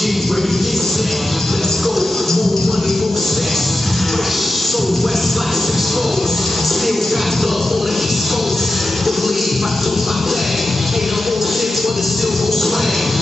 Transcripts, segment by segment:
G ready, get set. Let's go, move money, move sex. Fresh, so west, last exposed. Still got love on the East Coast. Believe I do my thing. Ain't no old shit, but it's still no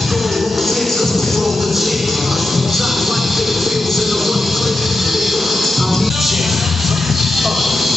Don't roll shit, cause we roll legit. Shot like big bills in the one clip. I'll be check.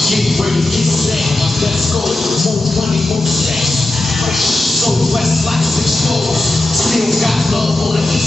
Get ready, get set. Let's go, move money, move sex. Fresh, so west, last exposed. Still got love on the East